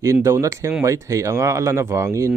in do na thleng mai thei anga alana wangin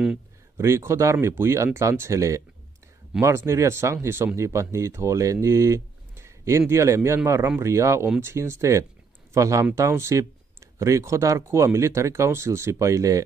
ri khodar mi pui an tlan chele mars ni riat sang ni som ni pan ni thole ni india le myanmar ram ria om chin state falham township ri khodar khuwa military council sipai le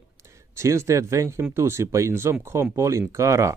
chin state veng him tu sipai in zom khom pol in kara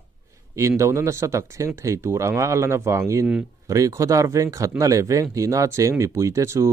in do na satak thleng thei tur anga alana wangin ri khodar veng khatna le veng ni na cheng mi pui te chu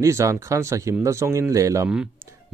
ni zan khan sa him na zongin le lam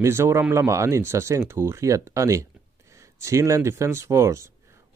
mizoram lama anin sa seng thu riat ani. Chinland defense force,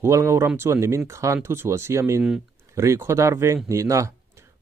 hual ngauram chuan nimin khan thu chu asiamin. Ri khodar veng ni na.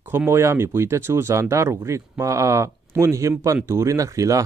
Khomoya mi puite chu zanda ruk rik ma a. Mun him pan turina hrila.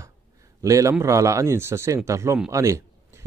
Lelam rala anin sa seng ta hlom ani.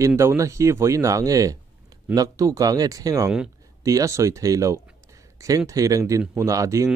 In dauna hi voina nge. Nak tu ka nge thlengang, ti a soi theilo thleng theireng din huna ading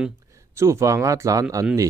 chu wanga tlan an ni.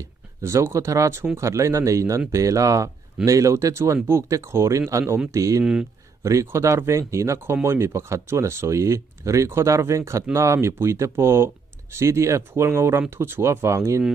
Zo ko thara chung khat laina nei nan bela nei lo te chuan buk te khorin an om ti in ri khodar veng ni na khomoi mi pakhat chuan a soi ri khodar veng khatna mi puite po cdf hual ngoram thu chua wangin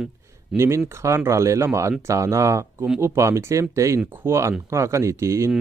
nimin khan ra le lama an tlana kum upa mi tlem te in khuwa an nga ka ni ti in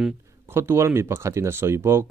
khotual mi pakhatin a soi bok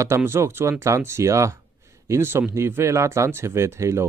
atam zok chuan tlan chia in som ni vela tlan cheve theilo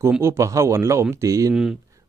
kum upa hau an la om ti in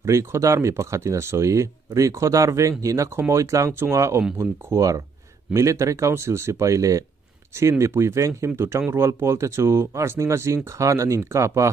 ri khodar mi pakhatina soi. Ri khodar veng ni na khomoi tlang chunga om hun khuar. Military council sipai le. Chin mi pui veng him tu tang rual pol te chu. Arsninga jing khan anin kapa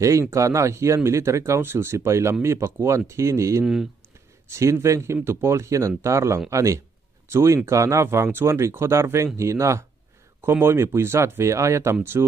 he in kana hian military council sipai lam mi pakuan thi ni in. Chin veng him tu pol hian an tar lang ani. Chu in kana wang chuan ri khodar veng ni na. Khomoi mi pui zat ve aya tam chu.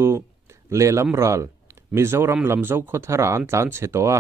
Le lam ral mizoram lamzo khothara an tlan chetoa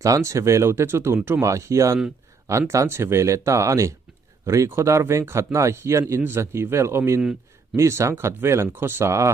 tlan cheve lo te chu tun tuma hian an tlan cheve le ta ani. Ri khodar veng khatna hian in zan hi vel omin mi sang khat vel an khosa a.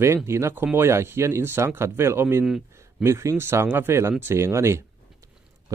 Veng hi na khomoya hian in sang khat vel omin mi hring sanga vel an cheng ani.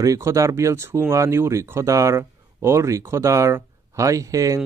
Ri khodar bial chunga niu ri khodar ol ri khodar hai heng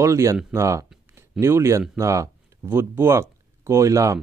ol lian na niu lian na vut buak koilam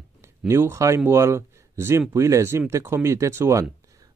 niu khai mual zim pui le zim te khomi te chuan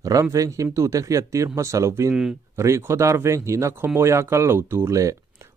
ram veng him tu te khriat tir ma salovin, ri khodar veng hina khomoya kal lo tur le.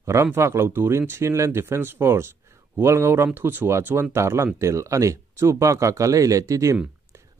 Ram vak lo turin chinland defense force. Hual ngau ram thu chuwa chuan tarlan tel ani. Chu ba ka ka le le tidim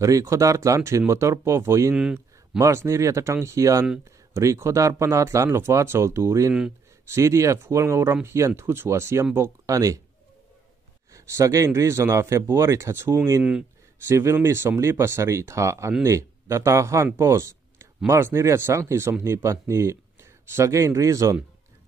ri khodar tlan thin motor po voin. Mars ni ria ta tang hian. Ri khodar pana tlan lowa chol turin. Cdf hual ngau ram hian thu chuwa siam bok ani. Sagain reason a february thachungin civil mi somli pasari tha anni data han post mars ni ria sang ni somni pa ni sagain reason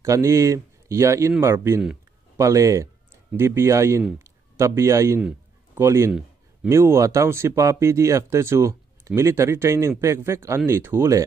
kani ya in marbin pale dibiain tabiain kolin miwa township a pdf te chu military training pack vek an ni thu le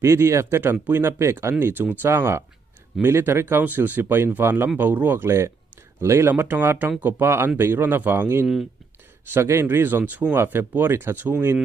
pdf te tan puina pack an ni chung changa military council sipain van lam bau ruak le leilama tanga tang kopa an beirona wangin sagain reason chunga february thla chungin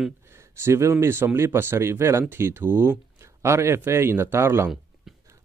civil mi somli pasari vel an thi thu rfa in a tarlang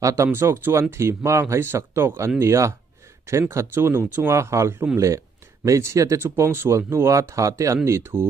atam zok chu an thi mang hai sak tok an nia then khat chu nung chunga hal hlum le mei chia te chu pong sual nuwa tha te an ni thu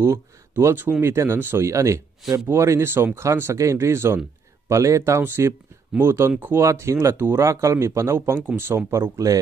tual chung mi ten an soi ani february ni som khan sagain reason pale township mu ton khuwa thing la tura kal mi panau pangkum som paruk le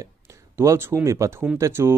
tual chung mi pathum te chu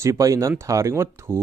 sipai nan tharingot thu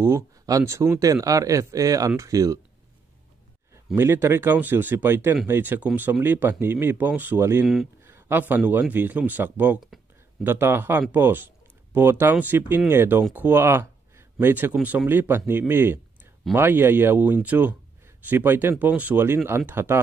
an chung ten rfa an khil military council sipai ten mei chekum somli pahni mi pong sualin afanu an vi hlum sakbok data han post po township in nge dong khua a mei chekum somli pahni mi ma ya ya win chu sipai ten pong sualin an thata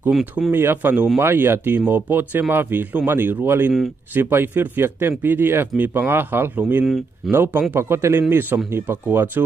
kum thum mi afanu ma ya ti mo po chema vi hlumani rualin sipai fir fiak ten pdf mi panga hal hlumin no pang pakotelin mi somni pakwa chu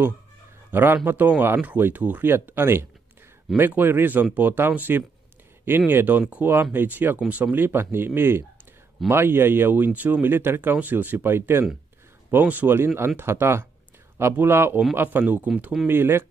ral matonga an hruai thu hriat ani ไม่กวยรีจนโปตาวน์ซิปอินเงดอนคัวเมเชียคุมสมลีปนิมีมาเยเยวินจูมิลิเตอร์กาวสิลสิไปเต็นปองสวลินอันทาตาอบุลาอมอัฟนุคุมทุมมีเล็ก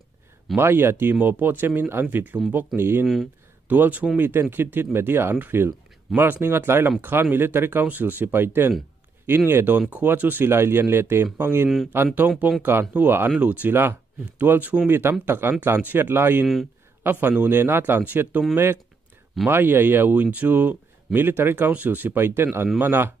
มาเยตีโมโปเจมินอันวิดลุมบกนีนตัวชุงมีเต็นคิดทิดเมเดียอันฟิลมาร์สนิงัดไล่ลำคานมิลิเตอร์กาวสิลสิไปเต็นอินเงดอนคัวจูสิไลเลียนเลเตมังอินอันทงปงการหัวอันลูจิลาตัวชุงมีตั้มตักอันตลานเชียดไลน์ ne na tlan chiat tum mek. Maya ya win chu military council sipai ten an mana.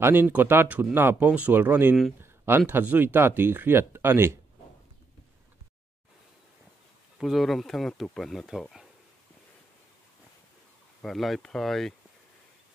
Anin kota thunna pong sual ronin an thazui ta ti khriat ani. Puzoram thanga tupan na tho. Và lai phai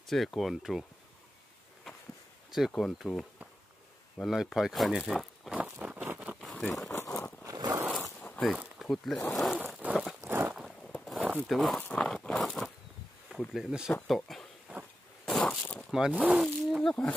che con tru, che con tru, và lai phai khani he. Hey. Hey thút le tu phụt lệ nó sắp to mà ni nó còn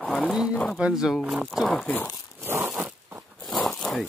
mà ni nó còn dầu cho thì hey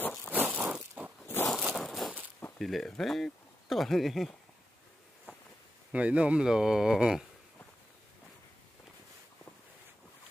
tỷ lệ phép to ngày nôm lò.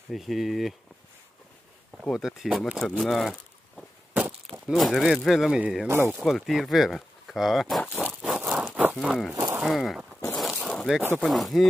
Thì cô ta thì mà chân là nuôi giờ lên về là mình lẩu col tir về cả hmm hmm black to pani hi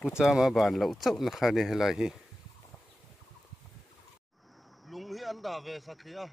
pucha ma ban lo chau na khani helai hi lung hi an da ve sa thia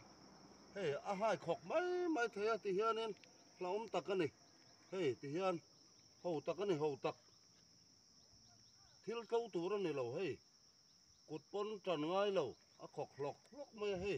he a hai khok mai mai thia ti hian in hlom tak ani Hey, ti hian ho tak ani ho tak thil kau tur ani lo hey. kut pon tran ngai lo a khok hlok hlok mai he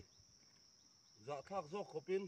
dạ thak zo khopin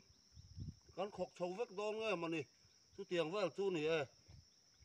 kan khok chho vek dom nge mani tu tiang vel chu ni e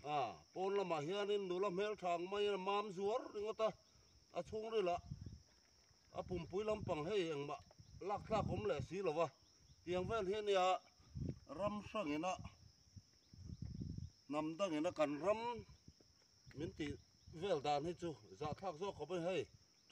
à pon la ma hian in du la mel thang mai mam zuar ringota a chung ri la a pum pui lam pang hei ang ma lak lak om le si lo wa tiang vel hian ya ram sang ina nam dang ina kan ram min ti vel dan hi chu dạ thác zo ko bai hei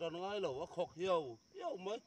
cho nó ai lẩu khóc hiểu hiểu mới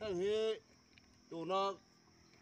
thằng hi tụ nó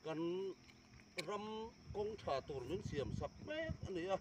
cần râm công trả tụ những xiêm sập mét anh ấy à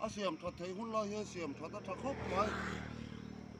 à xiêm thật thấy hun lo hi xiêm thật thật khóc vậy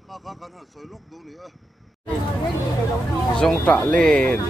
khá khá cần hẳn sôi lúc đủ nữa. Rong trả lên.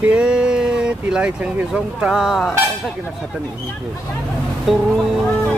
Ke ti lai thang hi anh ta ta kina khatan hi tu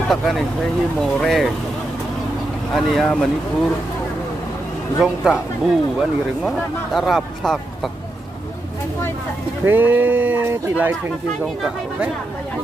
takane hi more ania ya, manipur zong ta bu ani ring ma tarap thak tak. He ti lai thành ti zong ta đấy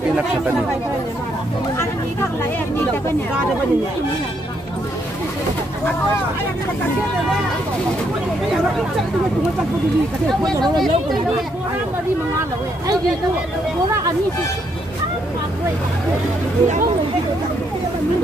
cái nắp sạc này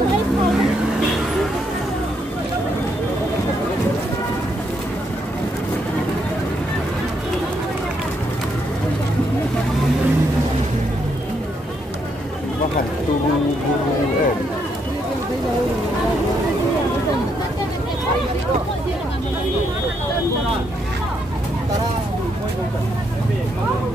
Thank.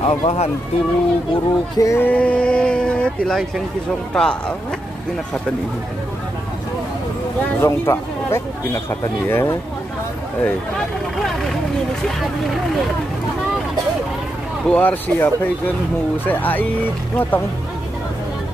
awahan turu buru ke tilai sing ki song ta eh, dina khatan ni. Song ta eh, bek dina khatan ni eh. Buar siapa pegen mu se ai ngotong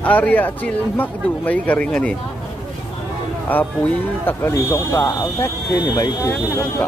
Arya cil makdu mai garingan ni. Apui tak kali song ta eh, bek ni mai ki ta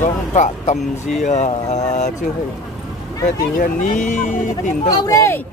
zong ta tầm gì chưa hay thế thì hiện ní tìm được không hay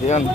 hiện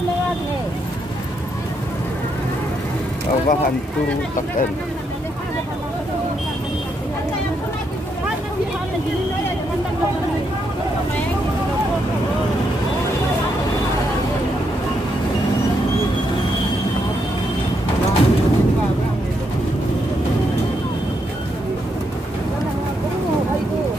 và hành tu tập em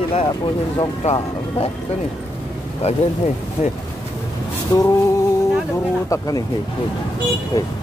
tidak aku ingin songkak kan kajian hei hei turu buru takkan hei hei hei